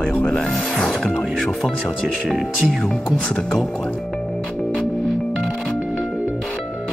老爷回来，我就跟老爷说方小姐是金融公司的高管。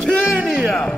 去你呀！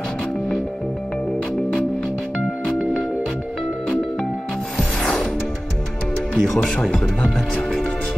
以后少爷会慢慢讲给你听。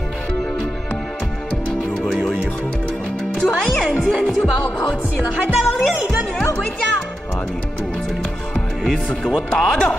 如果有以后的话，转眼间你就把我抛弃了，还带了另一个女人回家，把你肚子里的孩子给我打掉。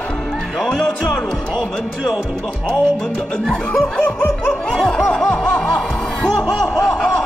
想要嫁入豪门，就要懂得豪门的恩典。哈哈哈哈哈哈！哈哈哈哈哈！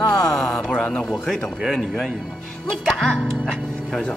那不然呢？我可以等别人，你愿意吗？你敢？哎，开玩笑，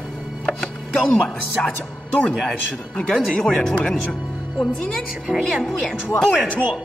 刚买的虾饺都是你爱吃的，你赶紧一会儿演出了，赶紧吃。我们今天只排练不演出。不演出？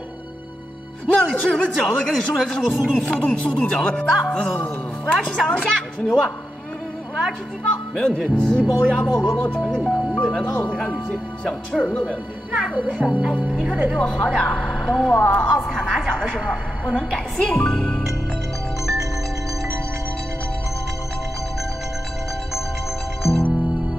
那你吃什么饺子？赶紧收起来，这是我速冻速冻速冻饺子。走走走走走。我要吃小龙虾。吃牛蛙。嗯，我要吃鸡包。没问题，鸡包、鸭包、鹅包全给你们未来的奥斯卡女星，想吃什么都没问题。那可不是，哎，你可得对我好点儿。等我奥斯卡拿奖的时候，我能感谢你。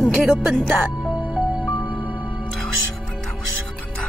你这个笨蛋！对，我是个笨蛋，我是个笨蛋。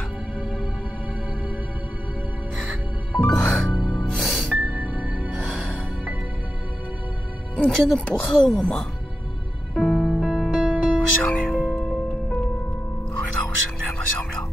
你真的不恨我吗？我想你，回到我身边吧，小淼。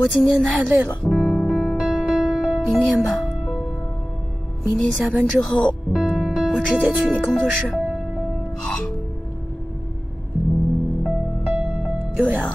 我今天太累了，明天吧。明天下班之后，我直接去你工作室。好，悠扬，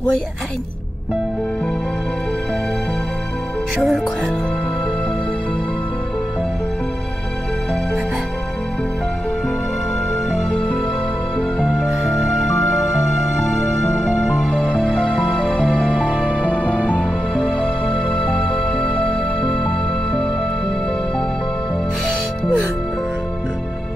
我也爱你，生日快乐，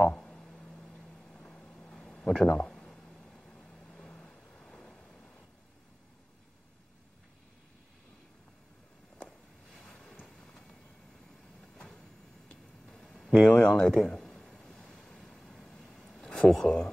哦，我知道了。李悠阳来电，复合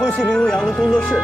会去林悠扬的工作室，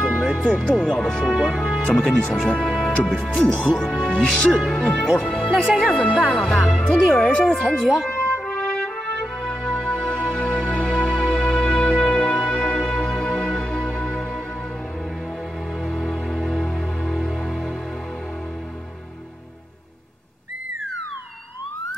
准备最重要的收官。咱们赶紧下山，准备复合仪式。嗯，好。那山上怎么办，老大？总得有人收拾残局啊。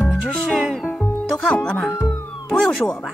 你们这是都看我干嘛？不会又是我吧？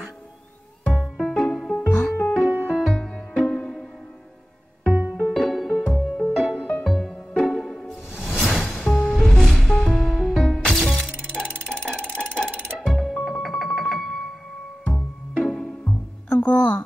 公，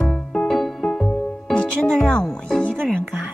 你真的让我一个人干呀？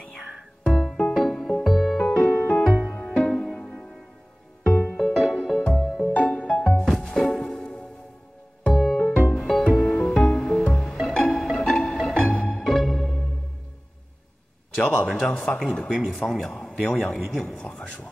只要把文章发给你的闺蜜方淼，林欧阳一定无话可说。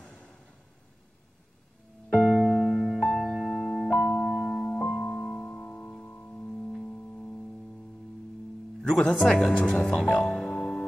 如果他再敢纠缠方淼，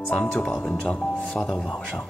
咱们就把文章发到网上。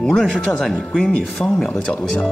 无论是站在你闺蜜方淼的角度想，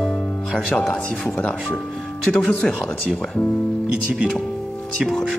还是要打击复合大师，这都是最好的机会，一击必中，机不可失。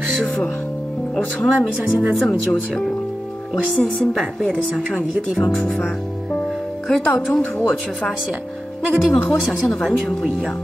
师傅，我从来没像现在这么纠结过。我信心百倍的想上一个地方出发，可是到中途我却发现，那个地方和我想象的完全不一样。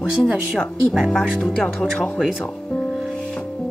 我现在需要一百八十度掉头朝回走，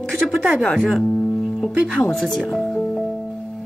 可这不代表着我背叛我自己了吗？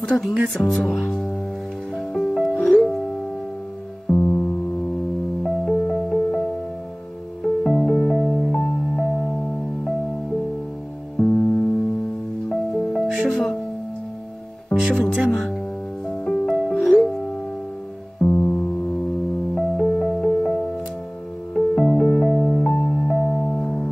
我到底应该怎么做啊？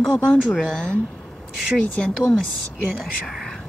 能够帮助人，是一件多么喜悦的事儿啊！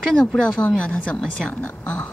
真的不知道方淼他怎么想的啊？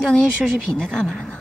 要那些奢侈品他干嘛呢？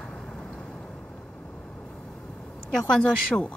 要换做是我，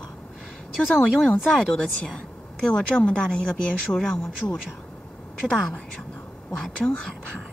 就算我拥有再多的钱，给我这么大的一个别墅让我住着，这大晚上的，我还真害怕呀。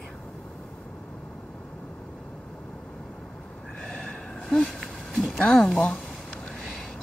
嗯，你呢，恩公？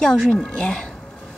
要是你，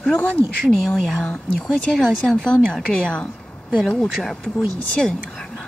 如果你是林悠扬，你会介绍像方淼这样为了物质而不顾一切的女孩吗？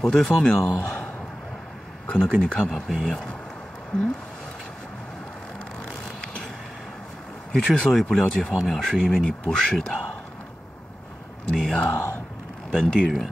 我对方淼可能跟你看法不一样。嗯，你之所以不了解方淼，是因为你不是他。你呀，本地人，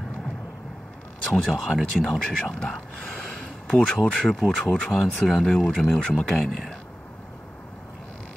从小含着金汤匙长大，不愁吃不愁穿，自然对物质没有什么概念。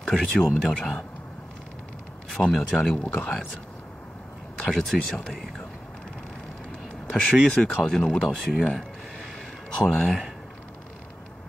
可是据我们调查，方淼家里五个孩子，他是最小的一个。他十一岁考进了舞蹈学院，后来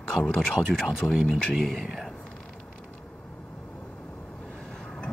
考入到超剧场，作为一名职业演员。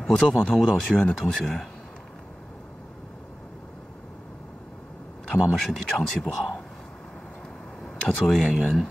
我走访他舞蹈学院的同学，他妈妈身体长期不好，他作为演员，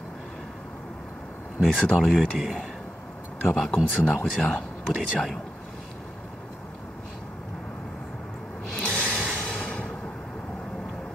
每次到了月底，都要把工资拿回家补贴家用。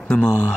那么，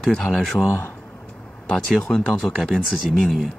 对他来说，把结婚当做改变自己命运，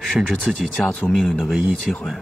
甚至自己家族命运的唯一机会，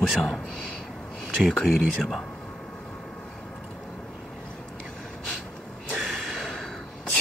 我想，这也可以理解吧。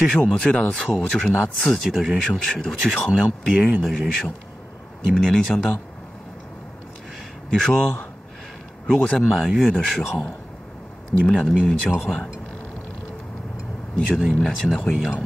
其实我们最大的错误就是拿自己的人生尺度去衡量别人的人生。你们年龄相当，你说，如果在满月的时候，你们俩的命运交换，你觉得你们俩现在会一样吗？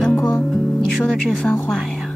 恩公，你说的这番话呀，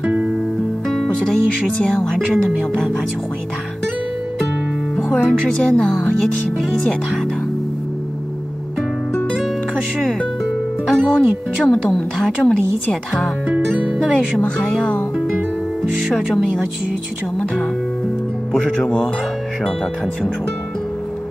我觉得一时间我还真的没有办法去回答。我忽然之间呢，也挺理解他的。可是，恩公，你这么懂他，这么理解他，那为什么还要设这么一个局去折磨他？不是折磨，是让他看清楚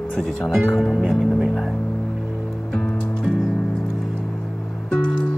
自己将来可能面临的未来。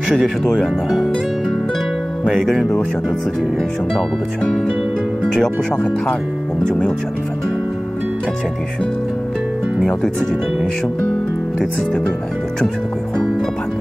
世界是多元的，每个人都有选择自己人生道路的权利。只要不伤害他人，我们就没有权利反对。但前提是，你要对自己的人生、对自己的未来有正确的规划和判断。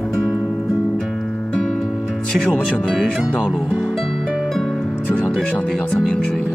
其实我们选择人生道路，就像对上帝要三明治一样。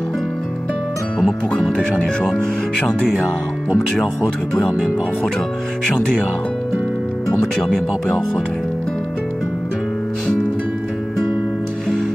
我们不可能对上帝说：“上帝啊，我们只要火腿不要面包”，或者“上帝啊，我们只要面包不要火腿”。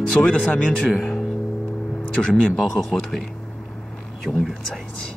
所谓的三明治，就是面包和火腿永远在一起。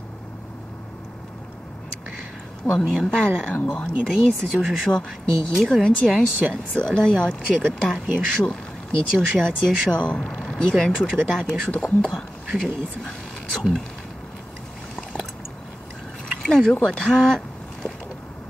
我明白了安公你的意思就是说你一个人既然选择了要这个大别墅你就是要接受一个人住这个大别墅的空旷是这个意思吗？聪明。那如果他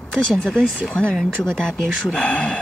他选择跟喜欢的人住个大别墅里面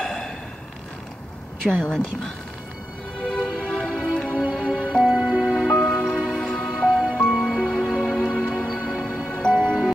这样有问题吗？